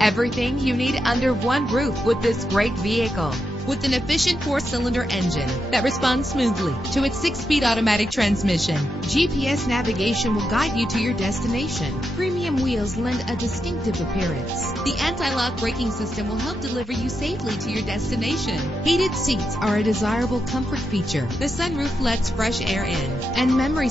Everything you need under one roof with this great vehicle. With an efficient four-cylinder engine that responds smoothly to its six-speed automatic transmission, GPS navigation will guide you to your destination. Premium wheels lend a distinctive appearance. The anti-lock braking system will help deliver you safely to your destination. Heated seats are a desirable comfort feature. The sunroof lets fresh air in, and memory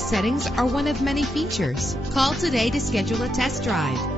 settings are one of many features. Call today to schedule a test drive.